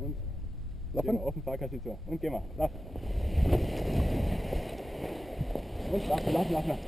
Und Laufen? Gehen auf den Fahrkasten zu. Und gehen wir. Lauf. Und lauf, lauf, laufen.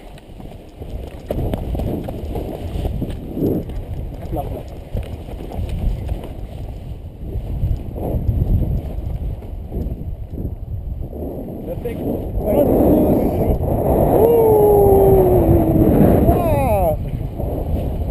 Lauf, laufen. Perfekt. Ah.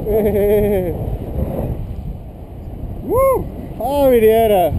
Woo! Ah, wie die Ehre!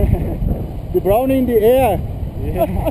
The brown in the air. Yeah.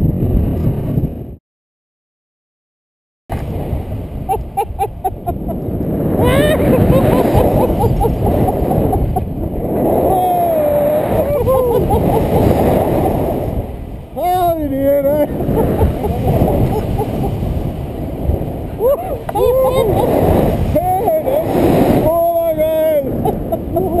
geil.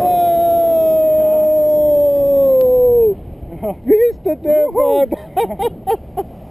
Oh! Bist du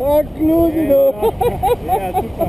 deppert? Ah, Klusi, du. Ja, super.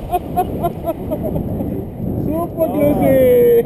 Super, cool.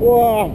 Boah,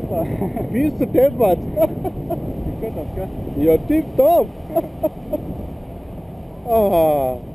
Super. deppert? Sieht gut aus, gell? Ah.